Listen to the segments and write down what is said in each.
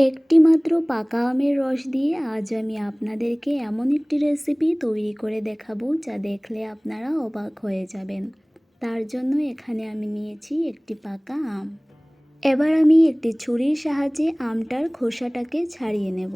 একটি মাত্র পাকা আমের রস দিয়ে আজ আমি আপনাদেরকে এমন একটি রেসিপি তৈরি করে দেখাবো যা দেখলে আপনারা অবাক হয়ে যাবেন। তার জন্য এখানে আমি নিয়েছি একটি পাকা আম। এবার আমি একটি ছুরির সাহায্যে আমটার খোসাটাকে ছাড়িয়ে নেব।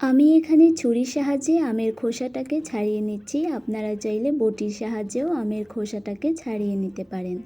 আমি এখানে ছুরির সাহায্যে আমের খোসাটাকে ছাড়িয়ে নিচ্ছি। আপনারা চাইলে বটির সাহায্যেও আমের খোসাটাকে ছাড়িয়ে নিতে পারেন।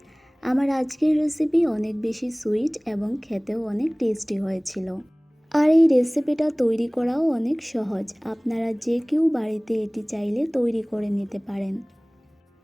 আমার আজকের রেসিপি অনেক বেশি সুইট এবং খেতেও অনেক টেস্টি হয়েছিল। আর এই রেসিপিটা তৈরি করাও অনেক সহজ। আপনারা যে কেউ বাড়িতে এটি চাইলে তৈরি করে নিতে পারেন।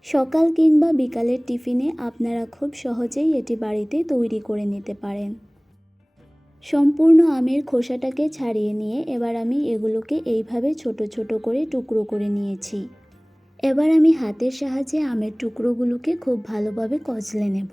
সকাল কিংবা বিকালের টিফিনে আপনারা খুব সহজেই এটি বাড়িতে তৈরি করে নিতে পারেন। সম্পূর্ণ আমের খোসাটাকে ছাড়িয়ে নিয়ে এবার আমি এগুলোকে এইভাবে ছোট ছোট করে টুকরো করে নিয়েছি। এবার আমি হাতের সাহায্যে আমের টুকরোগুলোকে খুব ভালোভাবে কচলে নেব।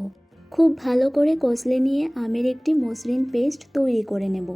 খুব ভালো করে কচলে নিয়ে আমের একটি মসৃণ পেস্ট তৈরি করে নেব।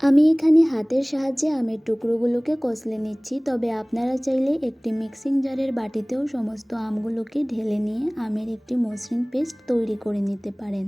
আমি এখানে হাতের সাহায্যে আমের টুকরোগুলোকে কষলে নিচ্ছি, তবে আপনারা চাইলে একটি মিক্সিং জারের বাটিতেও সমস্ত আমগুলোকে ঢেলে নিয়ে আমের একটি মসৃণ পেস্ট তৈরি করে নিতে পারেন।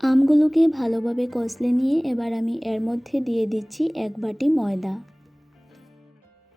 আমগুলোকে ভালোভাবে কষলে নিয়ে এবার আমি এর মধ্যে দিয়ে দিচ্ছি এক বাটি ময়দা।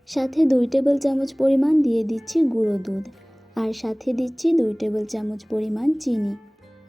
সাথে দুই টেবিল চামচ পরিমাণ দিয়ে দিচ্ছি গুঁড়ো দুধ, আর সাথে দিচ্ছি দুই টেবিল চামচ পরিমাণ চিনি।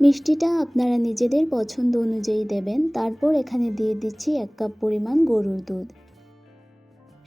মিষ্টিটা আপনারা নিজেদের পছন্দ অনুযায়ী দেবেন। তারপর এখানে দিয়ে দিচ্ছি এক কাপ পরিমাণ গরুর দুধ।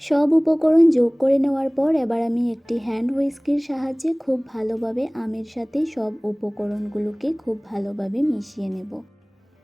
সব উপকরণ যোগ করে নেওয়ার পর এবার আমি একটি হ্যান্ড হুইস্কির সাহায্যে খুব ভালোভাবে আমের সাথে সব উপকরণগুলোকে খুব ভালোভাবে মিশিয়ে নেব।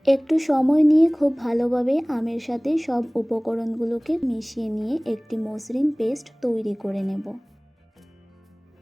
একটু সময় নিয়ে খুব ভালোভাবে আমের সাথে সব উপকরণগুলোকে মিশিয়ে নিয়ে একটি মসৃণ পেস্ট তৈরি করে নেব।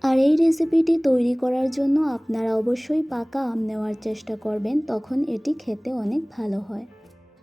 আর এই রেসিপিটি তৈরি করার জন্য আপনারা অবশ্যই পাকা আম নেওয়ার চেষ্টা করবেন, তখন এটি খেতে অনেক ভালো হয়।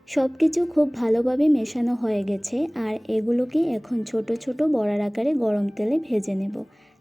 সব কিছু খুব ভালোভাবে মেশানো হয়ে গেছে, আর এগুলোকে এখন ছোট ছোট বড়ার আকারে গরম তেলে ভেজে নেব।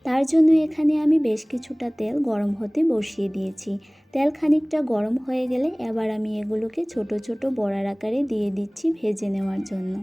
তার জন্য এখানে আমি বেশ কিছুটা তেল গরম হতে বসিয়ে দিয়েছি। তেল খানিকটা গরম হয়ে গেলে এবার আমি এগুলোকে ছোট ছোট বড়ার আকারে দিয়ে দিচ্ছি ভেজে নেওয়ার জন্য।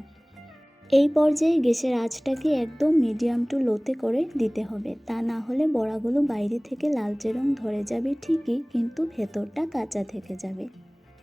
এই পর্যায়ে গ্যাসের আঁচটাকে একদম মিডিয়াম টু লোতে করে দিতে হবে। তা না হলে বড়াগুলো বাইরে থেকে লালচে রং ধরে যাবে ঠিকই, কিন্তু ভেতরটা কাঁচা থেকে যাবে।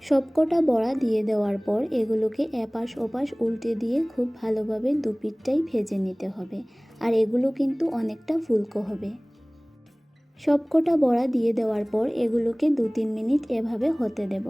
সবকটা বড়া দিয়ে দেওয়ার পর এগুলোকে এপাশ ওপাশ উল্টে দিয়ে খুব ভালোভাবে দুপিটটাই ভেজে নিতে হবে। আর এগুলো কিন্তু অনেকটা ফুলকো হবে। সবকটা বড়া দিয়ে দেওয়ার পর এগুলোকে দু তিন মিনিট এভাবে হতে দেব।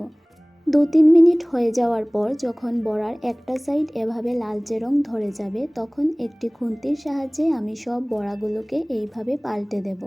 দু তিন মিনিট হয়ে যাওয়ার পর যখন বড়ার একটা সাইড এভাবে লালচে রং ধরে যাবে, তখন একটি খুন্তির সাহায্যে আমি সব বড়াগুলোকে এইভাবে পাল্টে দেব।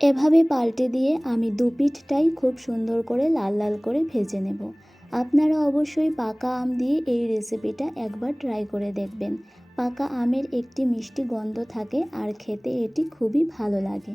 এভাবে পাল্টে দিয়ে আমি দু পিঠটাই খুব সুন্দর করে লাল লাল করে ভেজে নেব। আপনারা অবশ্যই পাকা আম দিয়ে এই রেসিপিটা একবার ট্রাই করে দেখবেন। পাকা আমের একটি মিষ্টি গন্ধ থাকে আর খেতে এটি খুবই ভালো লাগে।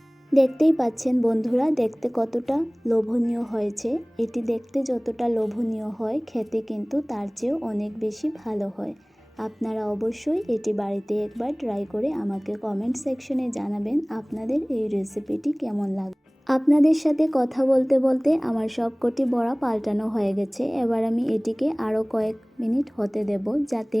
দেখতেই পাচ্ছেন বন্ধুরা, দেখতে কতটা লোভনীয় হয়েছে। এটি দেখতে যতটা লোভনীয় হয়, খেতে কিন্তু তার চেয়েও অনেক বেশি ভালো হয়। আপনারা অবশ্যই এটি বাড়িতে একবার ট্রাই করে আমাকে কমেন্ট সেকশনে জানাবেন আপনাদের এই রেসিপিটি কেমন লাগে আপনাদের সাথে কথা বলতে বলতে আমার সবকটি বড়া পাল্টানো হয়ে গেছে। এবার আমি এটিকে আরও কয়েক মিনিট হতে দেব যাতে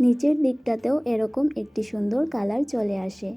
নিচের দিকটাতেও এরকম একটি সুন্দর কালার চলে আসে।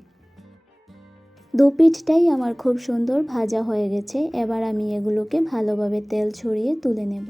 দু পিঠটাই আমার খুব সুন্দর ভাজা হয়ে গেছে, এবার আমি এগুলোকে ভালোভাবে তেল ছড়িয়ে তুলে নেব।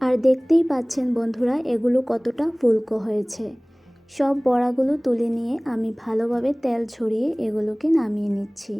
আর দেখতেই পাচ্ছেন বন্ধুরা, এগুলো কতটা ফুলকো হয়েছে। সব বড়াগুলো তুলে নিয়ে আমি ভালোভাবে তেল ছড়িয়ে এগুলোকে নামিয়ে নিচ্ছি।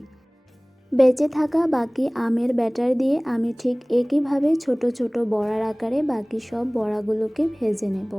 বেঁচে থাকা বাকি আমের ব্যাটার দিয়ে আমি ঠিক একইভাবে ছোট ছোট বড়ার আকারে বাকি সব বড়াগুলোকে ভেজে নেব।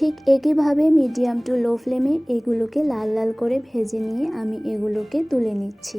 ঠিক একইভাবে মিডিয়াম টু লো ফ্লেমে এগুলোকে লাল লাল করে ভেজে নিয়ে আমি এগুলোকে তুলে নিচ্ছি।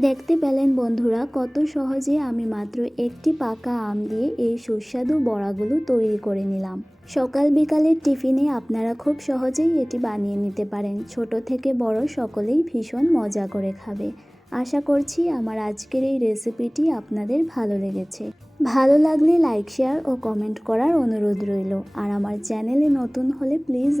দেখতে পেলেন বন্ধুরা, কত সহজে আমি মাত্র একটি পাকা আম দিয়ে এই সুস্বাদু বড়াগুলো তৈরি করে নিলাম। সকাল বিকালের টিফিনে আপনারা খুব সহজেই এটি বানিয়ে নিতে পারেন। ছোট থেকে বড় সকলেই ভীষণ মজা করে খাবে। আশা করছি আমার আজকের এই রেসিপিটি আপনাদের ভালো লেগেছে। ভালো লাগলে লাইক, শেয়ার ও কমেন্ট করার অনুরোধ রইল। আর আমার চ্যানেলে নতুন হলে প্লিজ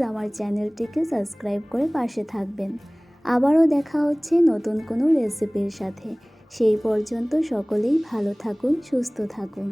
আমার চ্যানেলটিকে সাবস্ক্রাইব করে পাশে থাকবেন। আবারও দেখা হচ্ছে নতুন কোনো রেসিপির সাথে। সেই পর্যন্ত সকলেই ভালো থাকুন, সুস্থ থাকুন।